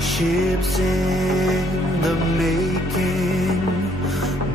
Ships in the making,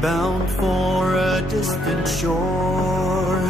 bound for a distant shore,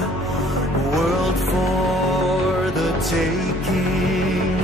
world for the taking,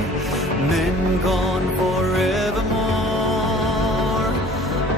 men gone forevermore,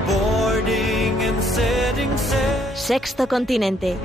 boarding and setting sail. Sexto Continente,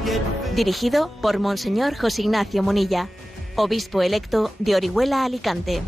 dirigido por Monseñor José Ignacio Munilla, obispo electo de Orihuela Alicante.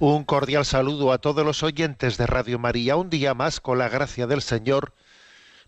Un cordial saludo a todos los oyentes de Radio María. Un día más, con la gracia del Señor,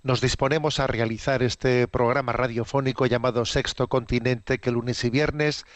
nos disponemos a realizar este programa radiofónico llamado Sexto Continente, que lunes y viernes,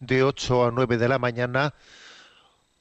de 8 a 9 de la mañana,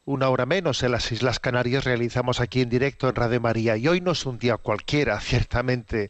una hora menos en las Islas Canarias, realizamos aquí en directo en Radio María. Y hoy no es un día cualquiera, ciertamente.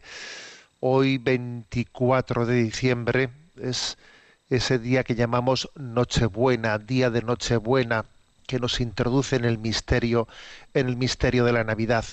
Hoy, 24 de diciembre, es ese día que llamamos Nochebuena, día de Nochebuena que nos introduce en el misterio, en el misterio de la Navidad.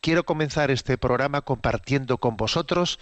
Quiero comenzar este programa compartiendo con vosotros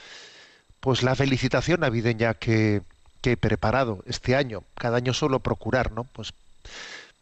pues la felicitación navideña que, que he preparado este año. Cada año suelo procurar, ¿no? Pues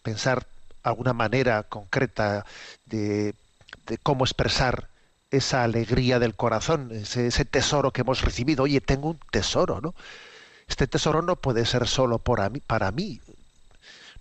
pensar alguna manera concreta de, cómo expresar esa alegría del corazón, ese, tesoro que hemos recibido. Oye, tengo un tesoro, ¿no? Este tesoro no puede ser solo mí, para mí.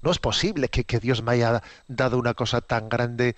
No es posible que, que, Dios me haya dado una cosa tan grande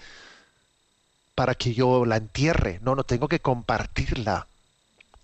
para que yo la entierre. No, no, tengo que compartirla.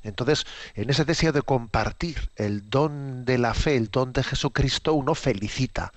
Entonces, en ese deseo de compartir el don de la fe, el don de Jesucristo, uno felicita.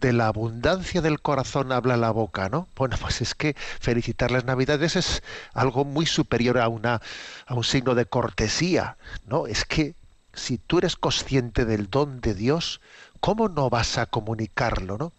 De la abundancia del corazón habla la boca, ¿no? Bueno, pues es que felicitar las Navidades es algo muy superior a, una, a un signo de cortesía, ¿no? Es que si tú eres consciente del don de Dios, ¿cómo no vas a comunicarlo, no?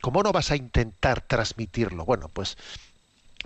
¿Cómo no vas a intentar transmitirlo? Bueno, pues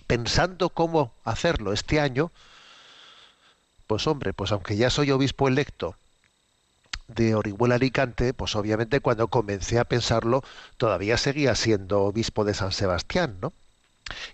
pensando cómo hacerlo este año, pues hombre, pues aunque ya soy obispo electo de Orihuela Alicante, pues obviamente cuando comencé a pensarlo todavía seguía siendo obispo de San Sebastián, ¿no?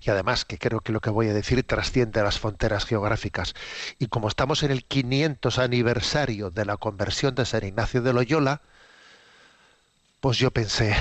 Y además, que creo que lo que voy a decir trasciende las fronteras geográficas. Y como estamos en el 500 aniversario de la conversión de San Ignacio de Loyola, pues yo pensé,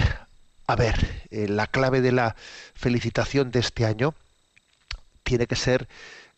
a ver, eh, la clave de la felicitación de este año tiene que ser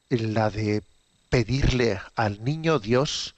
la de pedirle al niño Dios,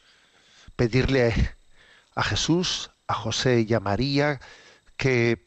pedirle a Jesús, a José y a María, que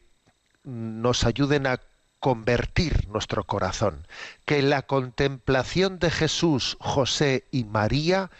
nos ayuden a convertir nuestro corazón, que la contemplación de Jesús, José y María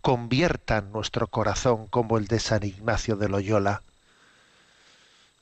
conviertan nuestro corazón como el de San Ignacio de Loyola,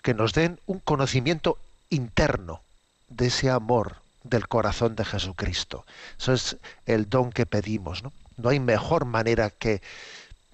que nos den un conocimiento interno de ese amor del corazón de Jesucristo. Eso es el don que pedimos, ¿no? No hay mejor manera que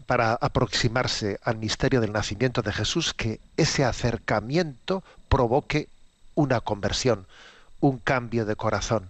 para aproximarse al misterio del nacimiento de Jesús que ese acercamiento provoque una conversión, un cambio de corazón.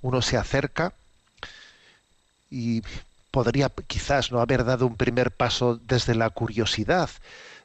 Uno se acerca y podría quizás no haber dado un primer paso desde la curiosidad,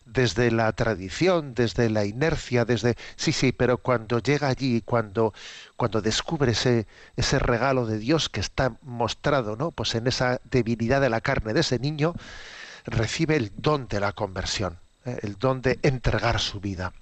desde la tradición, desde la inercia, desde sí, sí, pero cuando llega allí, cuando cuando descubre ese, ese regalo de Dios que está mostrado, ¿no? Pues en esa debilidad de la carne de ese niño, recibe el don de la conversión, ¿eh? el don de entregar su vida.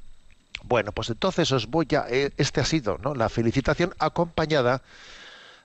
Bueno, pues entonces os voy a este ha sido, ¿no? La felicitación acompañada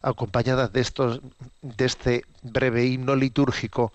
acompañada de estos de este breve himno litúrgico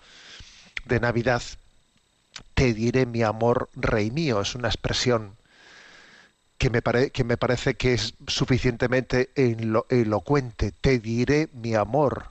de Navidad te diré mi amor, rey mío. Es una expresión que me, parece que es suficientemente elo, elocuente. Te diré mi amor,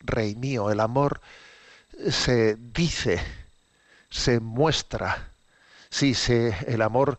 rey mío. El amor se dice, se muestra. Sí, se, el amor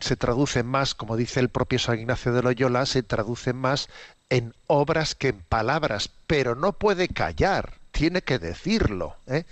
se traduce más, como dice el propio San Ignacio de Loyola, se traduce más en obras que en palabras, pero no puede callar, tiene que decirlo. ¿eh?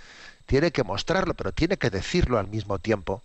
Tiene que mostrarlo, pero tiene que decirlo al mismo tiempo.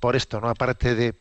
Por esto, ¿no? Aparte de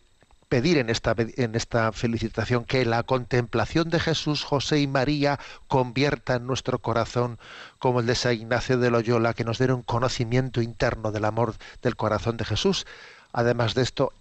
pedir en esta, en esta felicitación que la contemplación de Jesús, José y María convierta en nuestro corazón como el de San Ignacio de Loyola, que nos dé un conocimiento interno del amor del corazón de Jesús. Además de esto,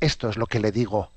esto es lo que le digo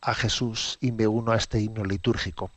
a Jesús y me uno a este himno litúrgico.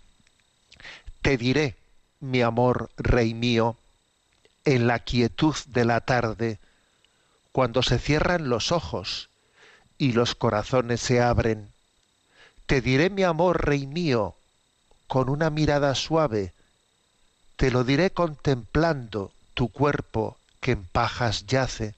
Te diré, mi amor, Rey mío, en la quietud de la tarde, cuando se cierran los ojos y los corazones se abren. Te diré mi amor, rey mío, con una mirada suave. Te lo diré contemplando tu cuerpo que en pajas yace.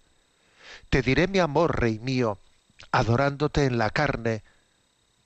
Te diré mi amor, rey mío, adorándote en la carne.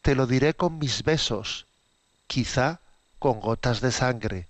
Te lo diré con mis besos, quizá con gotas de sangre.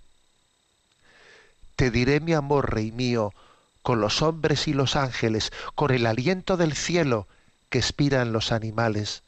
Te diré mi amor, rey mío, con los hombres y los ángeles, con el aliento del cielo que expiran los animales.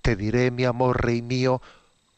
Te diré, mi amor, rey mío,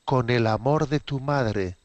con el amor de tu madre,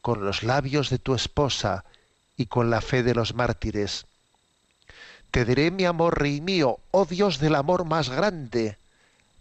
con los labios de tu esposa y con la fe de los mártires. Te diré, mi amor, rey mío, oh Dios del amor más grande,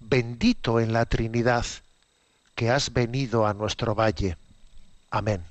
bendito en la Trinidad, que has venido a nuestro valle. Amén.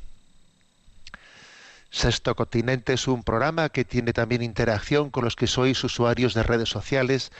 Sexto Continente es un programa que tiene también interacción con los que sois usuarios de redes sociales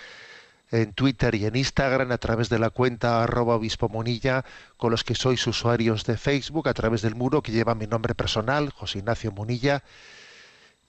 en Twitter y en Instagram a través de la cuenta arroba obispo monilla, con los que sois usuarios de Facebook a través del muro que lleva mi nombre personal, José Ignacio Munilla.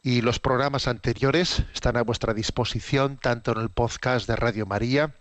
Y los programas anteriores están a vuestra disposición tanto en el podcast de Radio María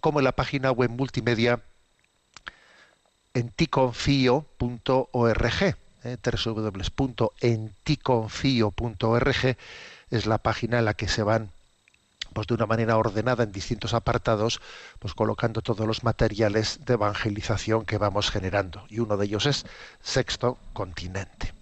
como en la página web multimedia en ticonfio.org eh, www.enticonfio.org es la página en la que se van pues de una manera ordenada en distintos apartados, pues colocando todos los materiales de evangelización que vamos generando. Y uno de ellos es Sexto Continente.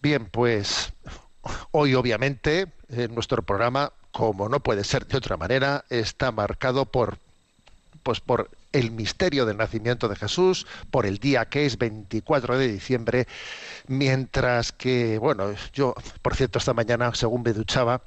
Bien, pues hoy obviamente en nuestro programa, como no puede ser de otra manera, está marcado por pues por el misterio del nacimiento de Jesús, por el día que es 24 de diciembre, mientras que, bueno, yo, por cierto, esta mañana, según me duchaba,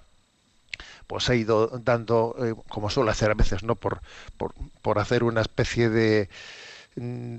pues he ido dando, eh, como suelo hacer a veces, ¿no? Por, por, hacer una especie de, mm,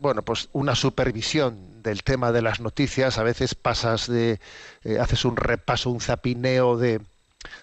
bueno, pues una supervisión del tema de las noticias, a veces pasas de, eh, haces un repaso, un zapineo de,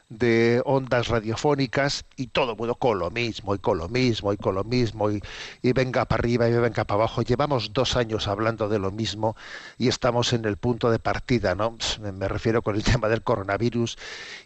de ondas radiofónicas y todo mundo con lo mismo y con lo mismo y con lo mismo y, venga para arriba y venga para abajo. Llevamos dos años hablando de lo mismo y estamos en el punto de partida, ¿no? Me refiero con el tema del coronavirus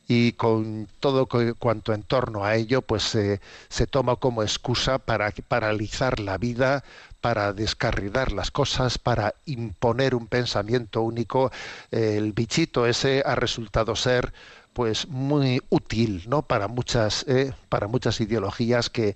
y con todo cuanto en torno a ello, pues se toma como excusa para paralizar la vida, para descarrilar las cosas, para imponer un pensamiento único. El bichito ese ha resultado ser pues muy útil no para muchas eh, para muchas ideologías que,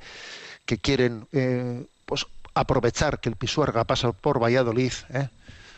que quieren eh, pues aprovechar que el Pisuerga pasa por Valladolid eh,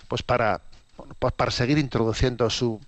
pues para pues para seguir introduciendo su,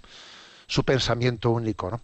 su pensamiento único ¿no?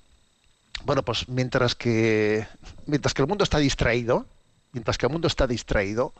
bueno pues mientras que mientras que el mundo está distraído mientras que el mundo está distraído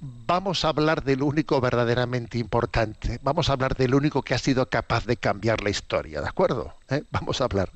vamos a hablar del único verdaderamente importante, vamos a hablar del único que ha sido capaz de cambiar la historia, ¿de acuerdo? ¿Eh? Vamos a hablar.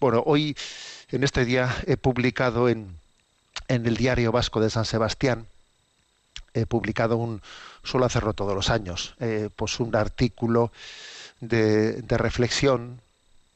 Bueno, hoy, en este día, he publicado en, en el Diario Vasco de San Sebastián, he publicado un, suelo hacerlo todos los años, eh, pues un artículo de, reflexión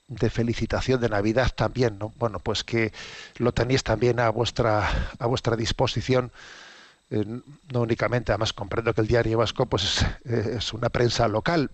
de felicitación de Navidad también, ¿no? Bueno, pues que lo tenéis también a vuestra a vuestra disposición eh, no únicamente, además comprendo que el diario vasco pues es, una prensa local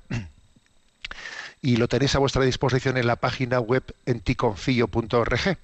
y lo tenéis a vuestra disposición en la página web enticonfio.org. ¿eh?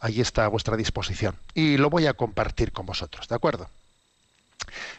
Ahí está a vuestra disposición. Y lo voy a compartir con vosotros, ¿de acuerdo?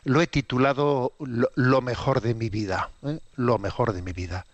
Lo he titulado Lo, mejor de mi vida. ¿eh? Lo mejor de mi vida.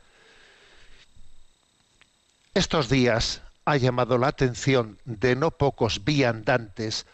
Estos días ha llamado la atención de no pocos viandantes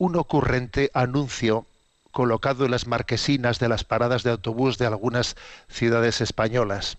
un ocurrente anuncio colocado en las marquesinas de las paradas de autobús de algunas ciudades españolas.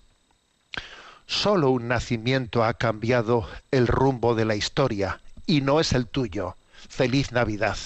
Solo un nacimiento ha cambiado el rumbo de la historia y no es el tuyo. Feliz Navidad.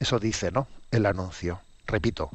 Eso dice, ¿no? El anuncio. Repito,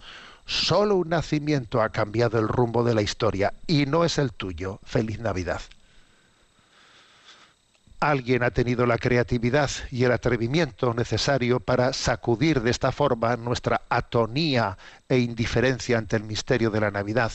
solo un nacimiento ha cambiado el rumbo de la historia y no es el tuyo. Feliz Navidad. Alguien ha tenido la creatividad y el atrevimiento necesario para sacudir de esta forma nuestra atonía e indiferencia ante el misterio de la Navidad.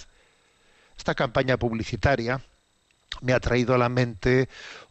Esta campaña publicitaria me ha traído a la mente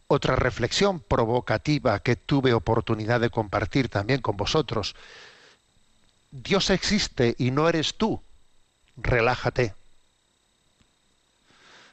otra reflexión provocativa que tuve oportunidad de compartir también con vosotros. Dios existe y no eres tú. Relájate.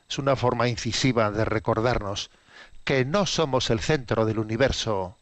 Es una forma incisiva de recordarnos que no somos el centro del universo.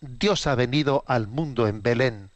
Dios ha venido al mundo en Belén.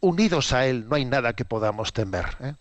Unidos a Él no hay nada que podamos temer. ¿eh?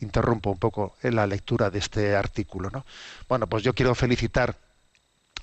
Interrumpo un poco en la lectura de este artículo. ¿no? Bueno, pues yo quiero felicitar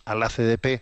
a la CDP,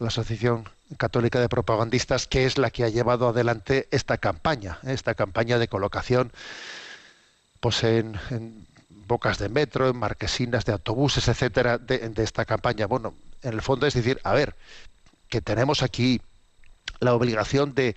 a la Asociación Católica de Propagandistas, que es la que ha llevado adelante esta campaña, ¿eh? esta campaña de colocación pues en bocas de metro, en marquesinas de autobuses, etcétera, de, esta campaña. Bueno, en el fondo es decir, a ver, que tenemos aquí la obligación de,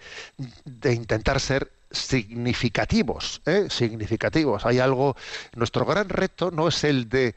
de intentar ser significativos, ¿eh? significativos. Hay algo, nuestro gran reto no es el de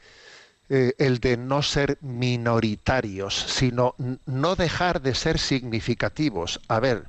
eh, el de no ser minoritarios, sino no dejar de ser significativos. A ver,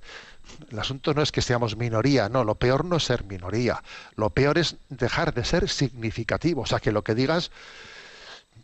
el asunto no es que seamos minoría, no, lo peor no es ser minoría, lo peor es dejar de ser significativo, o sea, que lo que digas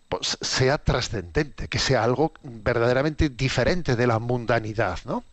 pues, sea trascendente, que sea algo verdaderamente diferente de la mundanidad, ¿no?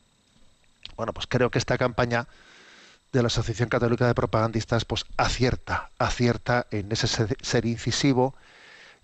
Bueno, pues creo que esta campaña de la Asociación Católica de Propagandistas pues acierta, acierta en ese ser incisivo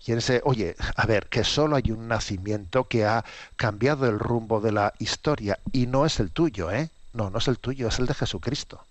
y en ese, oye, a ver, que solo hay un nacimiento que ha cambiado el rumbo de la historia y no es el tuyo, ¿eh? No, no es el tuyo, es el de Jesucristo.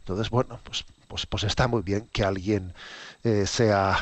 Entonces, bueno, pues, pues, pues está muy bien que alguien eh, sea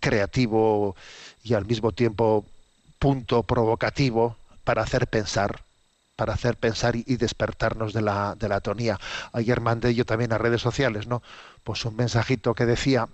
creativo y al mismo tiempo punto provocativo para hacer pensar, para hacer pensar y, despertarnos de la, de la atonía. Ayer mandé yo también a redes sociales, ¿no? Pues un mensajito que decía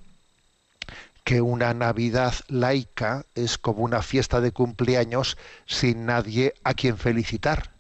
que una Navidad laica es como una fiesta de cumpleaños sin nadie a quien felicitar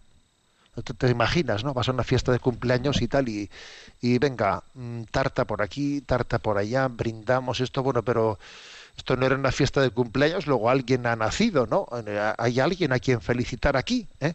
te, imaginas, ¿no? Vas a una fiesta de cumpleaños y tal, y, y venga, mm, tarta por aquí, tarta por allá, brindamos esto, bueno, pero esto no era una fiesta de cumpleaños, luego alguien ha nacido, ¿no? Hay alguien a quien felicitar aquí, ¿eh?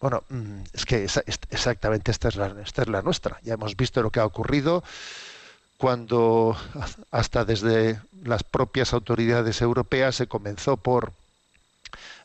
Bueno, mm, es que exactamente esta es, la, esta es la nuestra. Ya hemos visto lo que ha ocurrido cuando hasta desde las propias autoridades europeas se comenzó por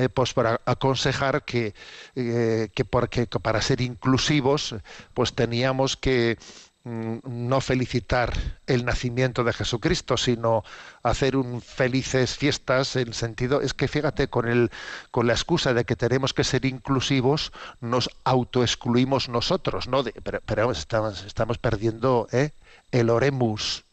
eh, pues para aconsejar que, eh, que, porque, para ser inclusivos pues teníamos que mm, no felicitar el nacimiento de Jesucristo, sino hacer un felices fiestas en sentido es que fíjate con el con la excusa de que tenemos que ser inclusivos nos autoexcluimos nosotros, no pero, estamos, estamos perdiendo ¿eh? el oremus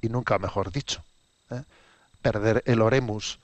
y nunca mejor dicho, perder el oremus.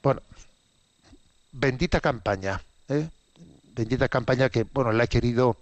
Bueno, bendita campaña, ¿eh? bendita campaña que bueno la he querido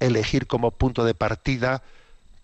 elegir como punto de partida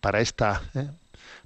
para esta ¿eh?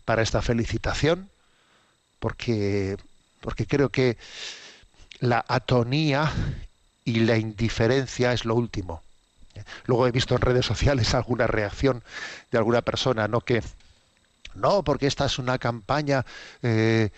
para esta felicitación, porque porque creo que la atonía y la indiferencia es lo último. Luego he visto en redes sociales alguna reacción de alguna persona, no que no, porque esta es una campaña eh,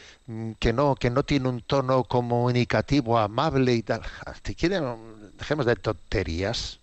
que no que no tiene un tono comunicativo amable y tal. Si quieren, dejemos de tonterías.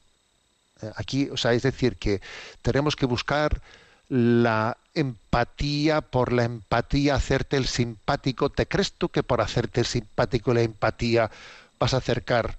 Eh, aquí, o sea, es decir, que tenemos que buscar la empatía por la empatía, hacerte el simpático. ¿Te crees tú que por hacerte el simpático la empatía vas a acercar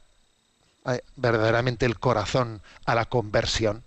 eh, verdaderamente el corazón a la conversión?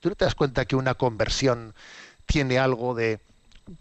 ¿Tú no te das cuenta que una conversión tiene algo de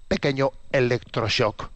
pequeño electroshock.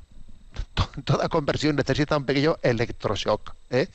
Toda conversión necesita un pequeño electroshock. ¿eh?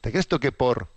¿Te crees que por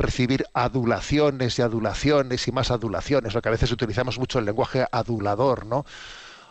recibir adulaciones y adulaciones y más adulaciones, lo que a veces utilizamos mucho el lenguaje adulador, ¿no?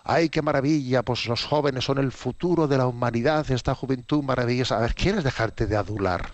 ¡Ay, qué maravilla! Pues los jóvenes son el futuro de la humanidad, esta juventud maravillosa. A ver, ¿quieres dejarte de adular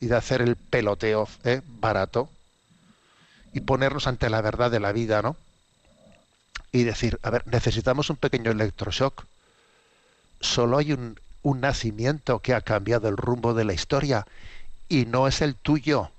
y de hacer el peloteo ¿eh? barato y ponernos ante la verdad de la vida, ¿no? Y decir, a ver, necesitamos un pequeño electroshock. Solo hay un, nacimiento que ha cambiado el rumbo de la historia y no es el tuyo.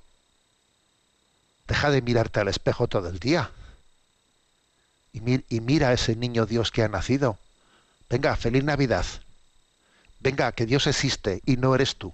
Deja de mirarte al espejo todo el día. Y, y, mira a ese niño Dios que ha nacido. Venga, feliz Navidad. Venga, que Dios existe y no eres tú.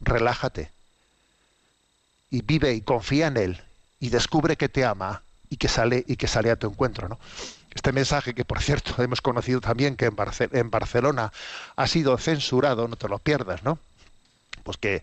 Relájate. Y vive y confía en Él. Y descubre que te ama y que sale, y que sale a tu encuentro. ¿no? Este mensaje que, por cierto, hemos conocido también que en, Barcelona ha sido censurado, no te lo pierdas, ¿no? Pues que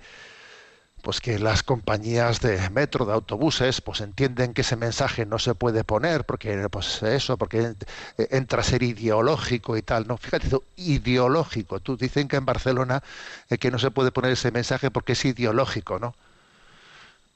pues que las compañías de metro, de autobuses, pues entienden que ese mensaje no se puede poner porque pues eso, porque entra a ser ideológico y tal. No, fíjate ideológico. Tú dicen que en Barcelona eh, que no se puede poner ese mensaje porque es ideológico, ¿no?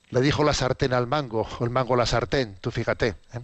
Le dijo la sartén al mango, o el mango a la sartén, tú fíjate. ¿eh?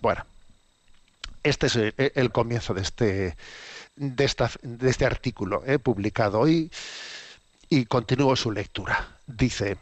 Bueno, este es el, comienzo de este, de, esta, de este artículo eh, publicado hoy y continúo su lectura. Dice,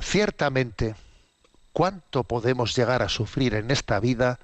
ciertamente, ¿cuánto podemos llegar a sufrir en esta vida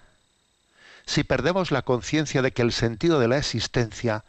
si perdemos la conciencia de que el sentido de la existencia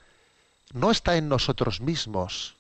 no está en nosotros mismos?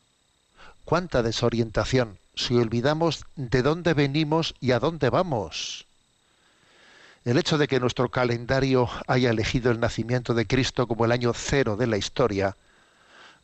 ¿Cuánta desorientación si olvidamos de dónde venimos y a dónde vamos? El hecho de que nuestro calendario haya elegido el nacimiento de Cristo como el año cero de la historia,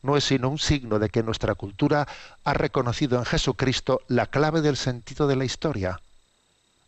no es sino un signo de que nuestra cultura ha reconocido en Jesucristo la clave del sentido de la historia,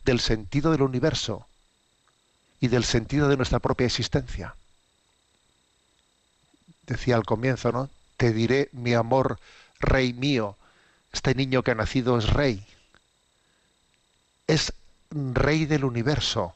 del sentido del universo y del sentido de nuestra propia existencia. Decía al comienzo, ¿no? Te diré mi amor, rey mío. Este niño que ha nacido es rey. Es rey del universo.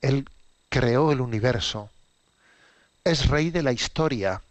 Él creó el universo es rey de la historia.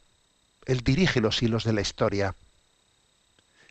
Él dirige los hilos de la historia.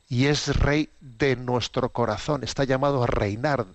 Y es rey de nuestro corazón. Está llamado a reinar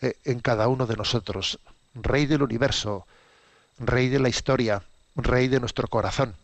eh, en cada uno de nosotros. Rey del universo, rey de la historia, rey de nuestro corazón.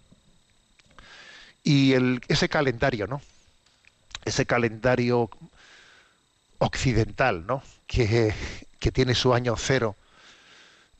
Y ese calendario, ¿no? Ese calendario occidental, ¿no? Que tiene su año cero,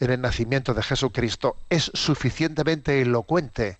en el nacimiento de Jesucristo es suficientemente elocuente.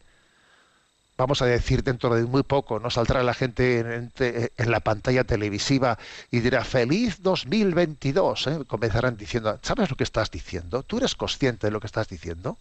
Vamos a decir dentro de muy poco, no saldrá la gente en, la pantalla televisiva y dirá feliz 2022. ¿eh? Comenzarán diciendo, ¿sabes lo que estás diciendo? ¿Tú eres consciente de lo que estás diciendo?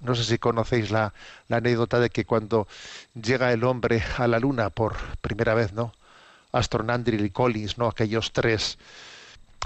No sé si conocéis la, la anécdota de que cuando llega el hombre a la luna por primera vez, ¿no? Astronandril y Collins, ¿no? Aquellos tres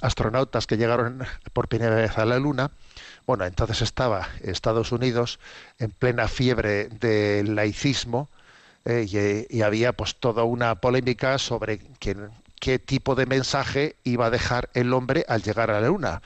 astronautas que llegaron por primera vez a la Luna, bueno, entonces estaba Estados Unidos en plena fiebre del laicismo eh, y, había pues toda una polémica sobre qué tipo de mensaje iba a dejar el hombre al llegar a la Luna.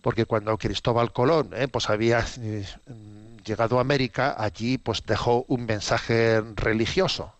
Porque cuando Cristóbal Colón eh, pues había eh, llegado a América, allí pues dejó un mensaje religioso.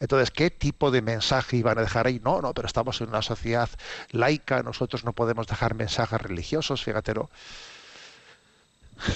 Entonces, ¿qué tipo de mensaje iban a dejar ahí? No, no, pero estamos en una sociedad laica, nosotros no podemos dejar mensajes religiosos, fíjate, ¿no?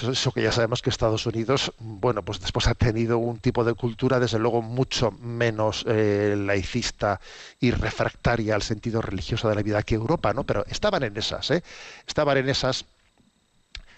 Eso que ya sabemos que Estados Unidos, bueno, pues después ha tenido un tipo de cultura, desde luego, mucho menos eh, laicista y refractaria al sentido religioso de la vida que Europa, ¿no? Pero estaban en esas, ¿eh? Estaban en esas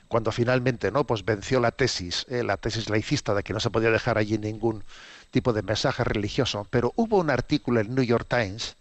cuando finalmente, ¿no? Pues venció la tesis, ¿eh? la tesis laicista de que no se podía dejar allí ningún tipo de mensaje religioso, pero hubo un artículo en el New York Times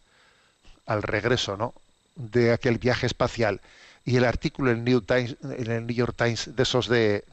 al regreso, ¿no? de aquel viaje espacial y el artículo en New, Times, en el New York Times de esos de,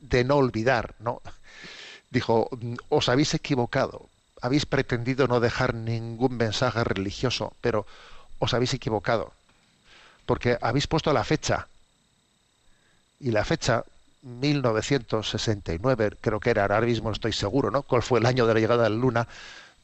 de no olvidar, ¿no? Dijo, os habéis equivocado, habéis pretendido no dejar ningún mensaje religioso, pero os habéis equivocado, porque habéis puesto la fecha. Y la fecha 1969, creo que era, ahora mismo estoy seguro, ¿no? ¿Cuál fue el año de la llegada de la Luna?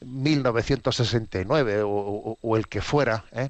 1969 o, o, el que fuera, ¿eh?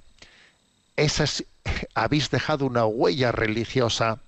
Habéis dejado una huella religiosa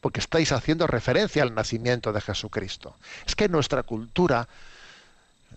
porque estáis haciendo referencia al nacimiento de Jesucristo. Es que nuestra cultura,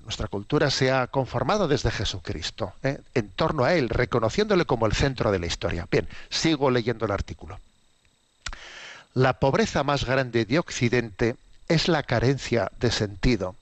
nuestra cultura se ha conformado desde Jesucristo, ¿eh? en torno a Él, reconociéndole como el centro de la historia. Bien, sigo leyendo el artículo. La pobreza más grande de Occidente es la carencia de sentido.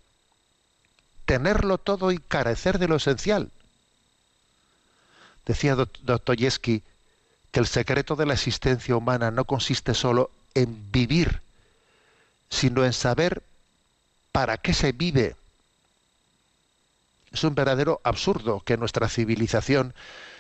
Tenerlo todo y carecer de lo esencial. Decía Dostoyevsky que el secreto de la existencia humana no consiste solo en vivir, sino en saber para qué se vive. Es un verdadero absurdo que nuestra civilización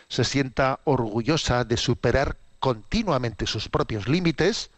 se sienta orgullosa de superar continuamente sus propios límites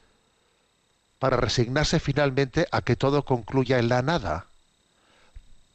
para resignarse finalmente a que todo concluya en la nada.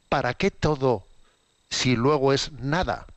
¿Para qué todo si luego es nada?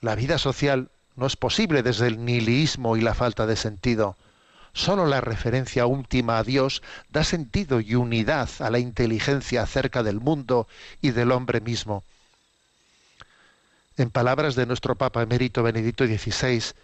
La vida social no es posible desde el nihilismo y la falta de sentido. Solo la referencia última a Dios da sentido y unidad a la inteligencia acerca del mundo y del hombre mismo. En palabras de nuestro Papa emérito Benedicto XVI,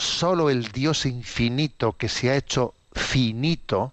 solo el Dios infinito que se ha hecho finito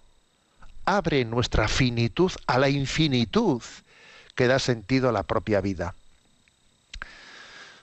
abre nuestra finitud a la infinitud que da sentido a la propia vida.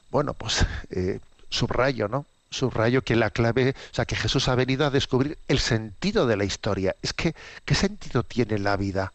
Bueno, pues eh, subrayo, ¿no? Subrayo que la clave, o sea, que Jesús ha venido a descubrir el sentido de la historia. Es que, ¿qué sentido tiene la vida?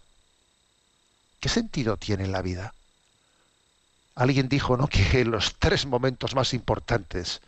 ¿Qué sentido tiene la vida? Alguien dijo, ¿no? Que los tres momentos más importantes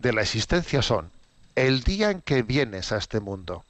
de la existencia son el día en que vienes a este mundo,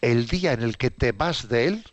el día en el que te vas de él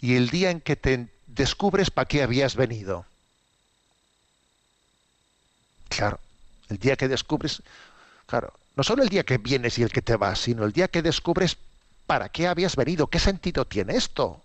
y el día en que te descubres para qué habías venido. Claro, el día que descubres, claro, no solo el día que vienes y el que te vas, sino el día que descubres para qué habías venido, qué sentido tiene esto.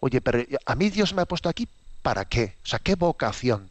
Oye, pero a mí Dios me ha puesto aquí, ¿para qué? O sea, ¿qué vocación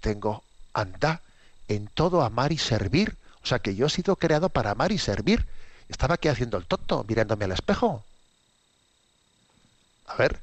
tengo? Anda en todo amar y servir. O sea, que yo he sido creado para amar y servir. Estaba aquí haciendo el tonto, mirándome al espejo. A ver,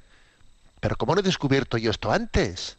pero ¿cómo no he descubierto yo esto antes?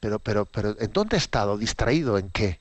Pero, pero, pero, ¿en dónde he estado? ¿Distraído en qué?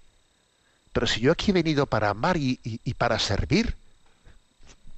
Pero si yo aquí he venido para amar y, y, y para servir,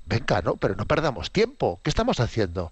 venga, ¿no? Pero no perdamos tiempo. ¿Qué estamos haciendo?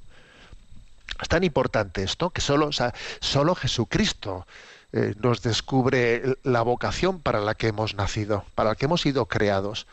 Es tan importante esto que solo, o sea, solo Jesucristo eh, nos descubre la vocación para la que hemos nacido, para la que hemos sido creados.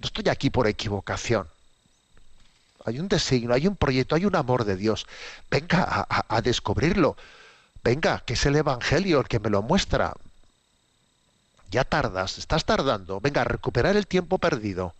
No estoy aquí por equivocación. Hay un designio, hay un proyecto, hay un amor de Dios. Venga a, descubrirlo. Venga, que es el Evangelio el que me lo muestra. Ya tardas, estás tardando. Venga, a recuperar el tiempo perdido.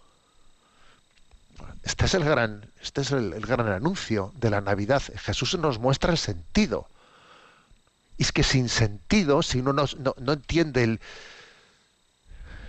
Este es el gran, este es el gran anuncio de la Navidad. Jesús nos muestra el sentido. Es que sin sentido, si uno no, no, entiende el,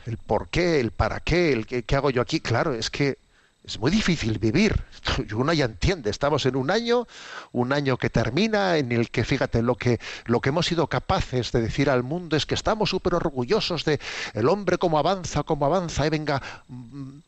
el por qué, el para qué, el qué, hago yo aquí, claro, es que es muy difícil vivir. Uno ya entiende, estamos en un año, un año que termina, en el que, fíjate, lo que, lo que hemos sido capaces de decir al mundo es que estamos súper orgullosos de el hombre cómo avanza, cómo avanza, y venga, mm,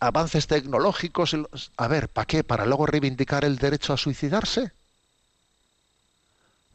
avances tecnológicos. A ver, ¿para qué? ¿Para luego reivindicar el derecho a suicidarse?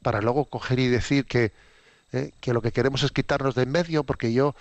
Para luego coger y decir que, eh, que lo que queremos es quitarnos de en medio porque yo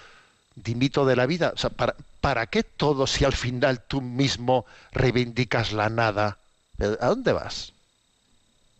dimito de la vida. O sea, ¿para, ¿para qué todo si al final tú mismo reivindicas la nada? ¿A dónde vas?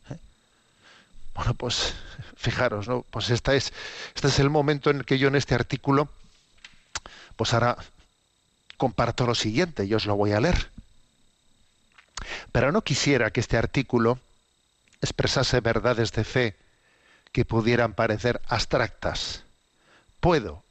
¿Eh? Bueno, pues fijaros, ¿no? Pues esta es, este es el momento en el que yo en este artículo, pues ahora comparto lo siguiente, yo os lo voy a leer. Pero no quisiera que este artículo expresase verdades de fe que pudieran parecer abstractas. Puedo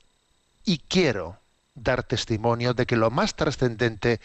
y quiero dar testimonio de que lo más trascendente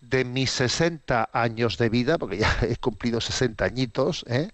de mis 60 años de vida, porque ya he cumplido 60 añitos, ¿eh?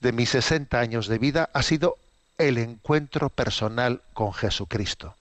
de mis 60 años de vida ha sido el encuentro personal con Jesucristo.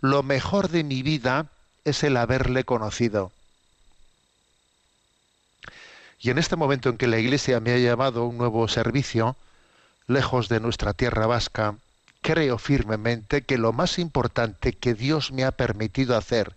Lo mejor de mi vida es el haberle conocido. Y en este momento en que la Iglesia me ha llamado a un nuevo servicio, lejos de nuestra tierra vasca, creo firmemente que lo más importante que Dios me ha permitido hacer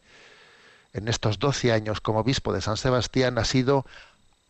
en estos doce años como obispo de San Sebastián ha sido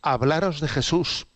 hablaros de Jesús,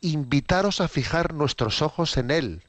invitaros a fijar nuestros ojos en Él,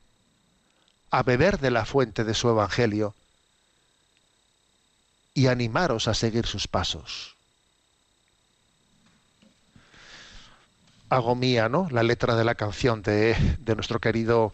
a beber de la fuente de su Evangelio y animaros a seguir sus pasos. Hago mía ¿no? la letra de la canción de, de nuestro querido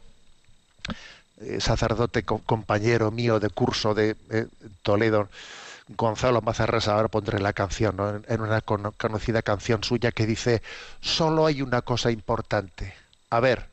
eh, sacerdote co compañero mío de curso de eh, Toledo, Gonzalo Mazarras, ahora pondré la canción, ¿no? en, una con conocida canción suya que dice, solo hay una cosa importante. A ver,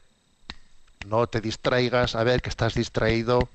no te distraigas, a ver que estás distraído,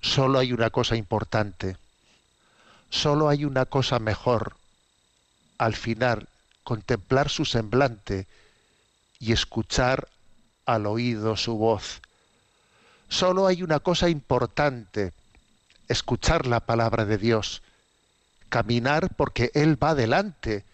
solo hay una cosa importante. Solo hay una cosa mejor. Al final, contemplar su semblante, y escuchar al oído su voz. Solo hay una cosa importante, escuchar la palabra de Dios, caminar porque Él va delante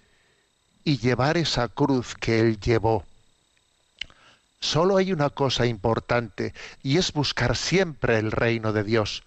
y llevar esa cruz que Él llevó. Solo hay una cosa importante y es buscar siempre el reino de Dios.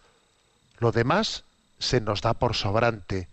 Lo demás se nos da por sobrante.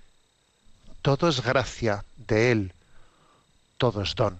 Todo es gracia de Él, todo es don.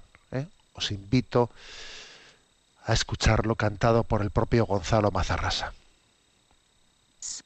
Os invito a escucharlo cantado por el propio Gonzalo Mazarrasa.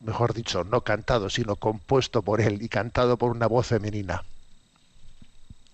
Mejor dicho, no cantado, sino compuesto por él y cantado por una voz femenina.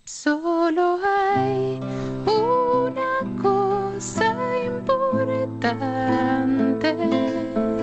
Solo hay una cosa importante,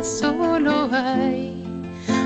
solo hay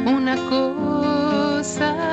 una cosa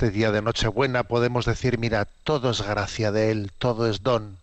este día de Nochebuena podemos decir, mira, todo es gracia de Él, todo es don.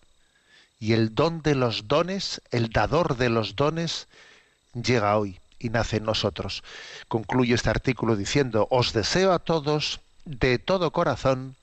Y el don de los dones, el dador de los dones, llega hoy y nace en nosotros. Concluyo este artículo diciendo, os deseo a todos, de todo corazón,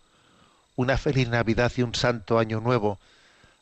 una feliz Navidad y un santo año nuevo,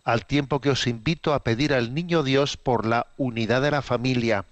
al tiempo que os invito a pedir al Niño Dios por la unidad de la familia,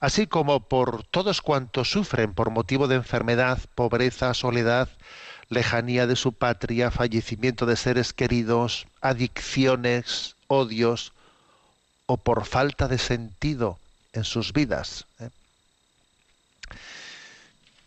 así como por todos cuantos sufren por motivo de enfermedad, pobreza, soledad, lejanía de su patria, fallecimiento de seres queridos, adicciones, odios o por falta de sentido en sus vidas. ¿eh?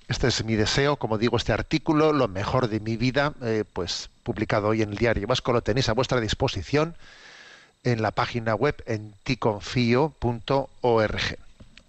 Este es mi deseo, como digo, este artículo, lo mejor de mi vida, eh, pues publicado hoy en el diario Vasco, lo tenéis a vuestra disposición en la página web en ticonfio.org.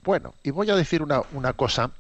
Bueno, y voy a decir una, una cosa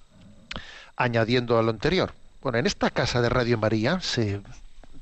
añadiendo a lo anterior. Bueno, en esta casa de Radio María, se,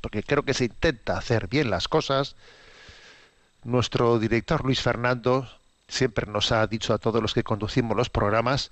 porque creo que se intenta hacer bien las cosas, nuestro director Luis Fernando siempre nos ha dicho a todos los que conducimos los programas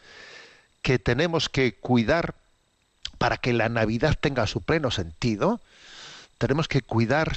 que tenemos que cuidar para que la Navidad tenga su pleno sentido, tenemos que cuidar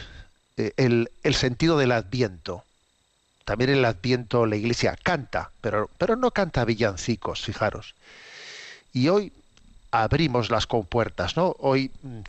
eh, el, el sentido del Adviento. También el Adviento la Iglesia canta, pero, pero no canta villancicos, fijaros. Y hoy abrimos las compuertas, ¿no? Hoy mm,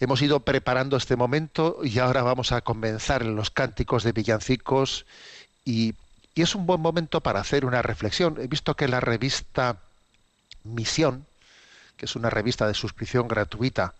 hemos ido preparando este momento y ahora vamos a comenzar en los cánticos de villancicos y, y es un buen momento para hacer una reflexión. He visto que la revista Misión, que es una revista de suscripción gratuita,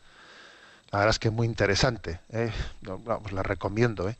la verdad es que muy interesante, ¿eh? Vamos, la recomiendo. ¿eh?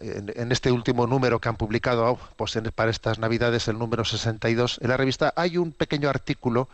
En, este último número que han publicado pues para estas Navidades, el número 62, en la revista hay un pequeño artículo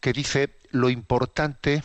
que dice lo importante,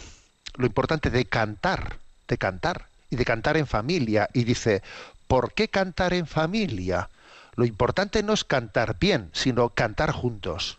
lo importante de cantar, de cantar y de cantar en familia. Y dice, ¿por qué cantar en familia? Lo importante no es cantar bien, sino cantar juntos.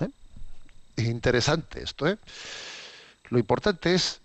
¿Eh? Interesante esto, ¿eh? Lo importante es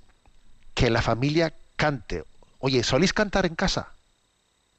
que la familia cante. Oye, ¿soléis cantar en casa?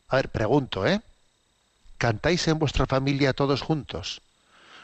A ver, pregunto, ¿eh? ¿Cantáis en vuestra familia todos juntos?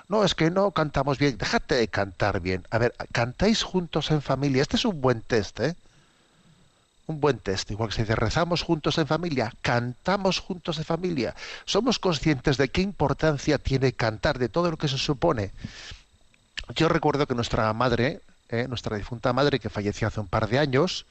No, es que no cantamos bien. Déjate de cantar bien. A ver, ¿cantáis juntos en familia? Este es un buen test, ¿eh? Un buen test. Igual que se dice, rezamos juntos en familia, cantamos juntos en familia. Somos conscientes de qué importancia tiene cantar, de todo lo que se supone. Yo recuerdo que nuestra madre, ¿eh? nuestra difunta madre, que falleció hace un par de años,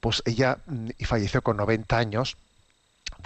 pues ella, mm, y falleció con 90 años,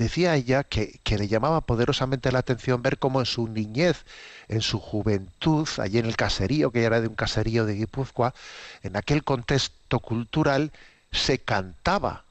decía ella que, le llamaba poderosamente la atención ver cómo en su niñez, en su juventud, allí en el caserío, que era de un caserío de Guipúzcoa, en aquel contexto cultural, se cantaba.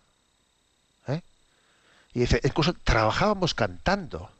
¿eh? Y dice, incluso trabajábamos cantando.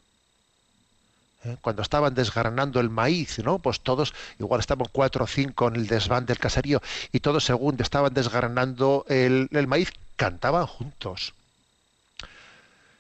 ¿eh? Cuando estaban desgranando el maíz, ¿no? Pues todos, igual estaban cuatro o cinco en el desván del caserío, y todos según estaban desgranando el maíz, cantaban juntos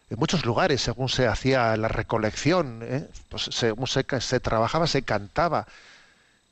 en muchos lugares, según se hacía la recolección, ¿eh? pues según se, trabajaba, se cantaba.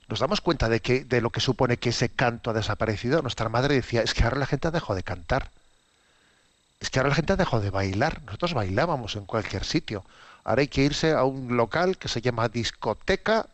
Nos damos cuenta de que de lo que supone que ese canto ha desaparecido. Nuestra madre decía, es que ahora la gente ha dejado de cantar. Es que ahora la gente ha dejado de bailar. Nosotros bailábamos en cualquier sitio. Ahora hay que irse a un local que se llama discoteca,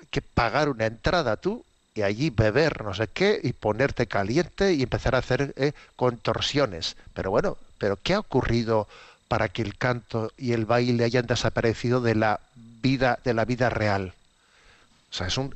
hay que pagar una entrada tú y allí beber no sé qué y ponerte caliente y empezar a hacer eh, contorsiones. Pero bueno, pero ¿qué ha ocurrido para que el canto y el baile hayan desaparecido de la vida de la vida real. O sea, es un,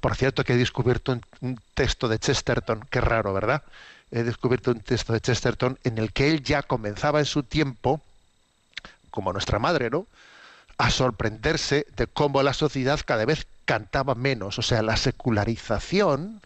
por cierto que he descubierto un, un, texto de Chesterton, qué raro, ¿verdad? He descubierto un texto de Chesterton en el que él ya comenzaba en su tiempo, como nuestra madre, ¿no? A sorprenderse de cómo la sociedad cada vez cantaba menos. O sea, la secularización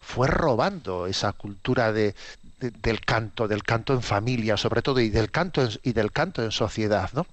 fue robando esa cultura de, de, del canto, del canto en familia, sobre todo, y del canto en, y del canto en sociedad, ¿no?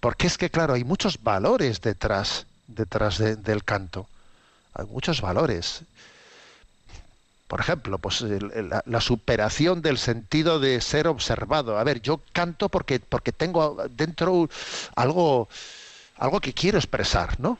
Porque es que, claro, hay muchos valores detrás, detrás de, del canto. Hay muchos valores. Por ejemplo, pues la, superación del sentido de ser observado. A ver, yo canto porque, porque tengo dentro algo, algo que quiero expresar, ¿no?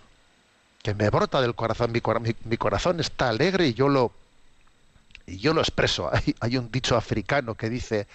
Que me brota del corazón. Mi corazón está alegre y yo lo, y yo lo expreso. Hay, un dicho africano que dice,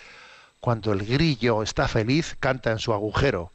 cuando el grillo está feliz, canta en su agujero.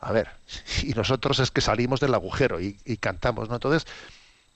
A ver, y nosotros es que salimos del agujero y, y cantamos, ¿no? Entonces,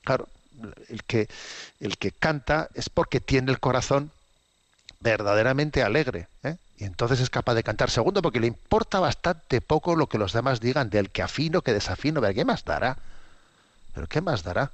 claro, el que, el que canta es porque tiene el corazón verdaderamente alegre. ¿eh? Y entonces es capaz de cantar. Segundo, porque le importa bastante poco lo que los demás digan del que afino, que desafino. ¿Pero qué más dará? ¿Pero qué más dará?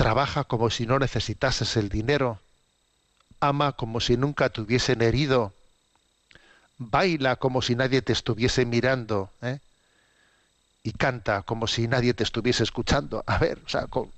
Trabaja como si no necesitases el dinero, ama como si nunca te hubiesen herido, baila como si nadie te estuviese mirando, ¿eh? y canta como si nadie te estuviese escuchando. A ver, o sea, con,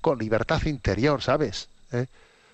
con, libertad interior, ¿sabes? ¿Eh?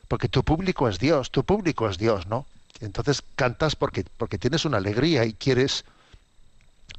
Porque tu público es Dios, tu público es Dios, ¿no? Entonces cantas porque, porque tienes una alegría y quieres,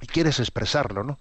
y quieres expresarlo, ¿no?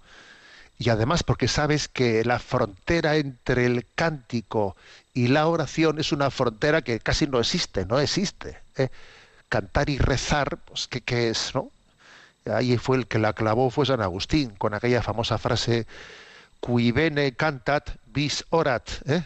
Y además porque sabes que la frontera entre el cántico y la oración es una frontera que casi no existe, no existe. ¿eh? Cantar y rezar, pues ¿qué, ¿qué, es? ¿no? Ahí fue el que la clavó, fue San Agustín, con aquella famosa frase, qui bene cantat bis orat, ¿eh?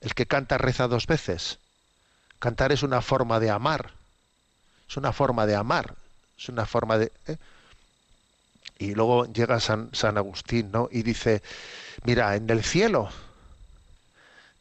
el que canta reza dos veces. Cantar es una forma de amar, es una forma de amar, es una forma de... ¿eh? Y luego llega San, San Agustín, ¿no? Y dice, mira, en el cielo,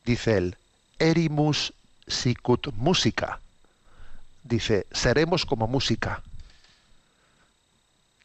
dice él, erimus sicut música. Dice, seremos como música.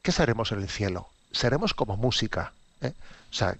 ¿Qué seremos en el cielo? Seremos como música. ¿eh? O sea,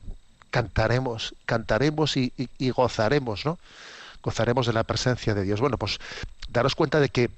cantaremos, cantaremos y, y, y, gozaremos, ¿no? Gozaremos de la presencia de Dios. Bueno, pues daros cuenta de que,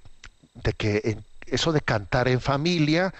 de que eso de cantar en familia,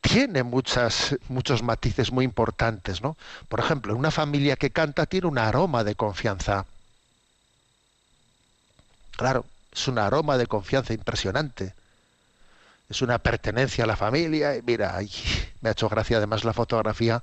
tiene muchas, muchos matices muy importantes, ¿no? Por ejemplo, una familia que canta tiene un aroma de confianza. Claro, es un aroma de confianza impresionante. Es una pertenencia a la familia. Y mira, me ha hecho gracia además la fotografía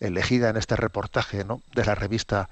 elegida en este reportaje, ¿no? De la revista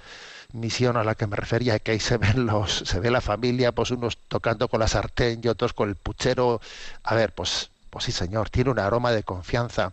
Misión a la que me refería, que ahí se ven los, se ve la familia, pues unos tocando con la sartén y otros con el puchero. A ver, pues Pues sí, señor, tiene un aroma de confianza.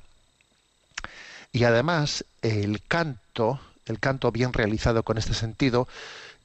Y además, el canto, el canto bien realizado con este sentido,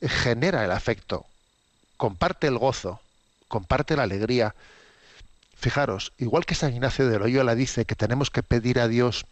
genera el afecto, comparte el gozo, comparte la alegría. Fijaros, igual que San Ignacio de Loyola dice que tenemos que pedir a Dios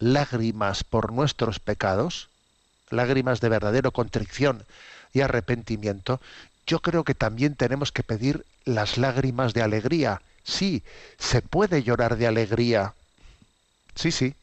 lágrimas por nuestros pecados, lágrimas de verdadero contrición y arrepentimiento, yo creo que también tenemos que pedir las lágrimas de alegría. Sí, se puede llorar de alegría. Sí, sí.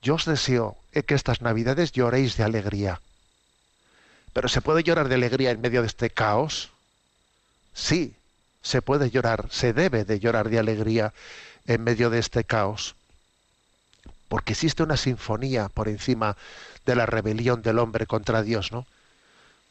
Yo os deseo que estas navidades lloréis de alegría. Pero ¿se puede llorar de alegría en medio de este caos? Sí, se puede llorar, se debe de llorar de alegría en medio de este caos. Porque existe una sinfonía por encima de la rebelión del hombre contra Dios, ¿no?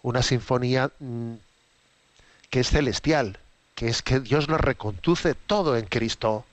Una sinfonía mm, que es celestial, que es que Dios lo reconduce todo en Cristo.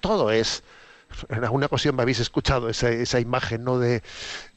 Todo es en alguna ocasión me habéis escuchado esa, esa imagen ¿no? de,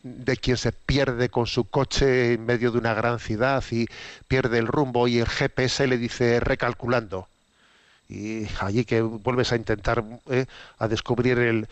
de, quien se pierde con su coche en medio de una gran ciudad y pierde el rumbo y el GPS le dice recalculando. Y allí que vuelves a intentar ¿eh? a descubrir el,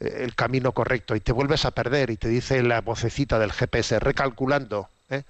el, camino correcto y te vuelves a perder y te dice la vocecita del GPS recalculando. ¿eh?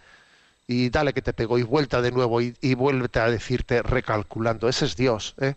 Y dale que te pegó y vuelta de nuevo y, y a decirte recalculando. Ese es Dios. ¿eh?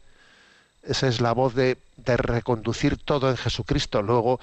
Esa es la voz de, de, reconducir todo en Jesucristo. Luego,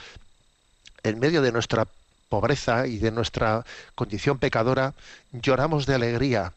en medio de nuestra pobreza y de nuestra condición pecadora, lloramos de alegría.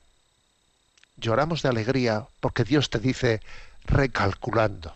Lloramos de alegría porque Dios te dice recalculando.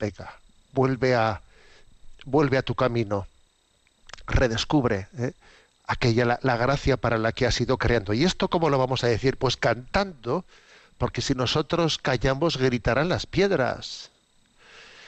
Venga, vuelve a, vuelve a tu camino. Redescubre ¿eh? Aquella la, gracia para la que has ido creando. ¿Y esto cómo lo vamos a decir? Pues cantando porque si nosotros callamos gritarán las piedras.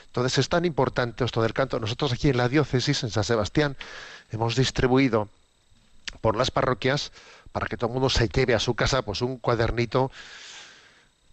Entonces es tan importante esto del canto. Nosotros aquí en la diócesis, en San Sebastián, hemos distribuido por las parroquias, para que todo el mundo se lleve a su casa, pues un cuadernito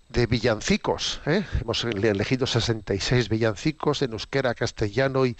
de villancicos. ¿eh? Hemos elegido 66 villancicos en euskera, castellano y,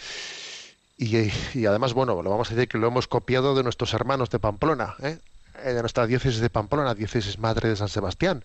y, además, bueno, lo vamos a decir que lo hemos copiado de nuestros hermanos de Pamplona, ¿eh? de nuestra diócesis de Pamplona, diócesis madre de San Sebastián.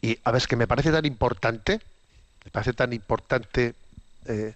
Y a ver, es que me parece tan importante, me parece tan importante eh,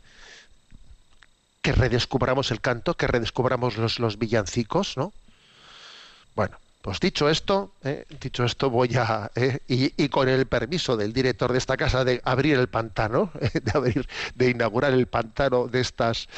que redescubramos el canto, que redescubramos los, los villancicos, ¿no? Bueno, pues dicho esto, eh, dicho esto, voy a eh, y, con el permiso del director de esta casa de abrir el pantano, eh, de abrir, de inaugurar el pantano de estas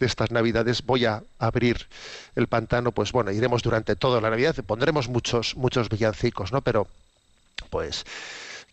de estas navidades, voy a abrir el pantano. Pues bueno, iremos durante toda la Navidad, pondremos muchos muchos villancicos, ¿no? Pero pues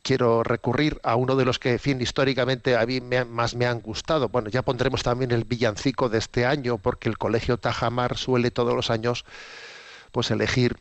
quiero recurrir a uno de los que, fin, históricamente a mí más me han gustado. Bueno, ya pondremos también el villancico de este año, porque el Colegio Tajamar suele todos los años pues elegir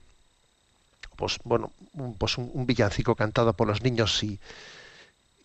pues bueno un, pues un, villancico cantado por los niños y,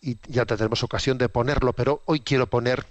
y ya tendremos ocasión de ponerlo, pero hoy quiero poner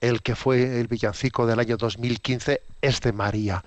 el que fue el villancico del año 2015, es de María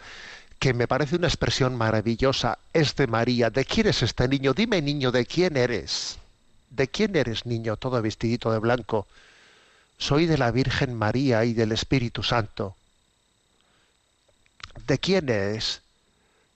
que me parece una expresión maravillosa, es de María. ¿De quién es este niño? Dime, niño, ¿de quién eres? ¿De quién eres, niño, todo vestidito de blanco? Soy de la Virgen María y del Espíritu Santo. ¿De quién eres?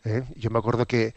¿Eh? Yo me acuerdo que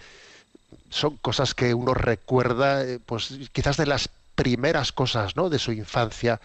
son cosas que uno recuerda, pues quizás de las primeras cosas, ¿no? De su infancia,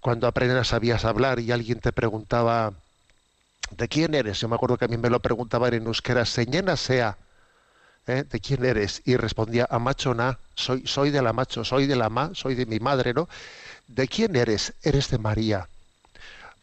cuando apenas sabías hablar y alguien te preguntaba, ¿de quién eres? Yo me acuerdo que a mí me lo preguntaban en euskera, señena sea, ¿eh? ¿de quién eres? Y respondía, a macho na, soy, soy de la macho, soy de la ma, soy de mi madre, ¿no? ¿De quién eres? Eres de María.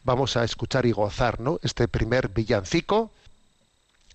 Vamos a escuchar y gozar, ¿no? Este primer villancico,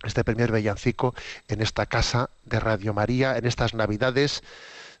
este primer villancico en esta casa de Radio María, en estas Navidades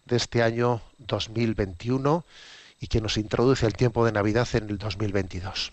de este año 2021 y que nos introduce el tiempo de Navidad en el 2022.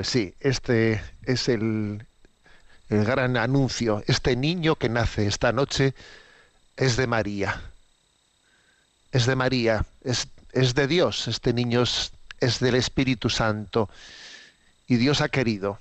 Pues sí, este es el, el gran anuncio. Este niño que nace esta noche es de María. Es de María, es, es de Dios. Este niño es, es del Espíritu Santo. Y Dios ha querido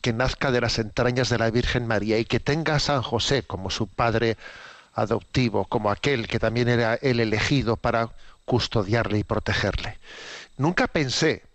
que nazca de las entrañas de la Virgen María y que tenga a San José como su padre adoptivo, como aquel que también era el elegido para custodiarle y protegerle. Nunca pensé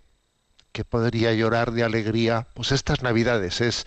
que podría llorar de alegría, pues estas Navidades es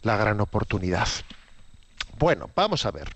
la gran oportunidad. Bueno, vamos a ver,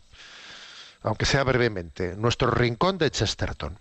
aunque sea brevemente, nuestro rincón de Chesterton.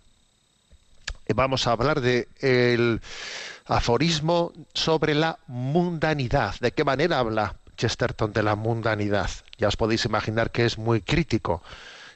Eh, Vamos a hablar de el aforismo sobre la mundanidad. ¿De qué manera habla Chesterton de la mundanidad? Ya os podéis imaginar que es muy crítico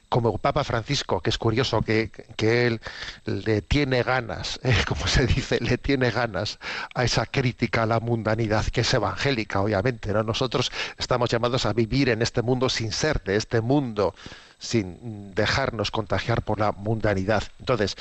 como Papa Francisco, que es curioso que, que él le tiene ganas, eh, como se dice, le tiene ganas a esa crítica a la mundanidad, que es evangélica, obviamente. ¿no? Nosotros estamos llamados a vivir en este mundo sin ser de este mundo, sin dejarnos contagiar por la mundanidad. Entonces,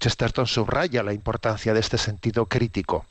Chesterton subraya la importancia de este sentido crítico,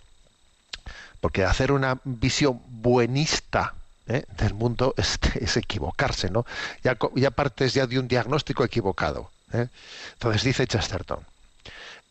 porque hacer una visión buenista ¿eh? del mundo es, es equivocarse, ¿no? Ya, ya partes ya de un diagnóstico equivocado. ¿eh? Entonces dice Chesterton,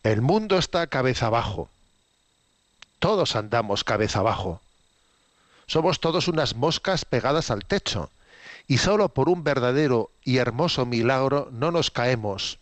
el mundo está cabeza abajo, todos andamos cabeza abajo, somos todos unas moscas pegadas al techo, y solo por un verdadero y hermoso milagro no nos caemos.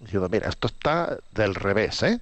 Diciendo, mira, esto está del revés, ¿eh?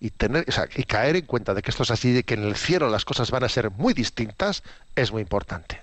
Y tener o sea, y caer en cuenta de que esto es así de que en el cielo las cosas van a ser muy distintas es muy importante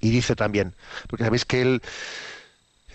y dice también porque sabéis que él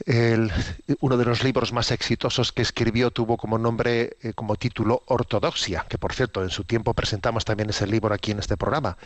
el- uno de los libros más exitosos que escribió tuvo como nombre eh, como título Ortodoxia que por cierto en su tiempo presentamos también ese libro aquí en este programa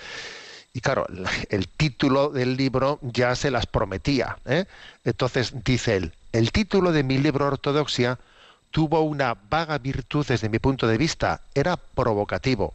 y claro, la- el título del libro ya se las prometía. ¿eh? Entonces dice él, el título de mi libro Ortodoxia tuvo una vaga virtud desde mi punto de vista, era provocativo.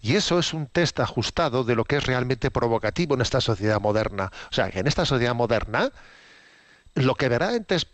Y eso es un test ajustado de lo que es realmente provocativo en esta sociedad moderna. O sea, que en esta sociedad moderna lo que verdaderamente es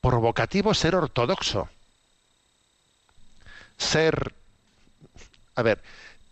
provocativo es ser ortodoxo. Ser, a ver,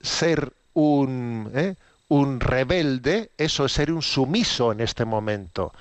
ser un, ¿eh? un rebelde, eso es ser un sumiso en este momento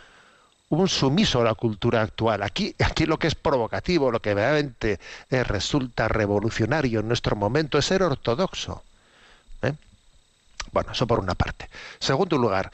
un sumiso a la cultura actual. Aquí, aquí lo que es provocativo, lo que verdaderamente eh, resulta revolucionario en nuestro momento es ser ortodoxo. ¿eh? Bueno, eso por una parte. Segundo lugar,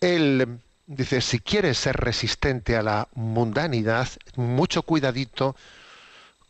él dice, si quieres ser resistente a la mundanidad, mucho cuidadito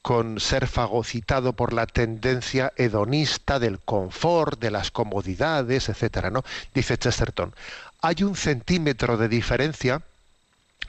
con ser fagocitado por la tendencia hedonista del confort, de las comodidades, etcétera, ¿no? Dice Chesterton, hay un centímetro de diferencia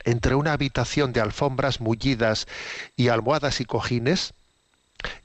entre una habitación de alfombras mullidas y almohadas y cojines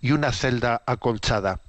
y una celda acolchada.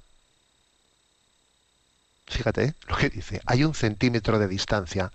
Fíjate ¿eh? lo que dice, hay un centímetro de distancia